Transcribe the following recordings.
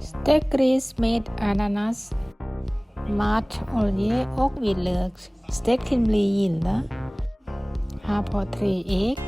Stekris med ananas matolja och vitlök. Stek till bli gilla. Ha på tre e. ägg.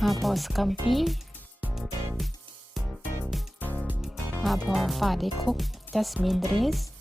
Ha på scampi. Ha på färdigkokt jasminris.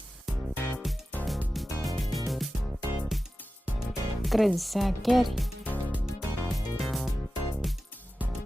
Grönsaker.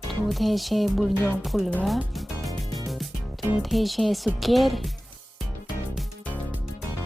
Två tesked buljongpulver. Två tesked socker.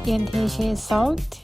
En tesked salt.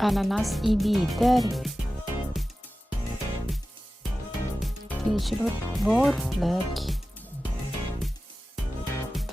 Ananas i bitar. Tillslut vår lök.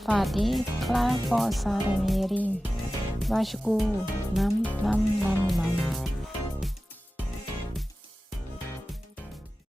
Färdig, klar för servering. Nam, nam, nam.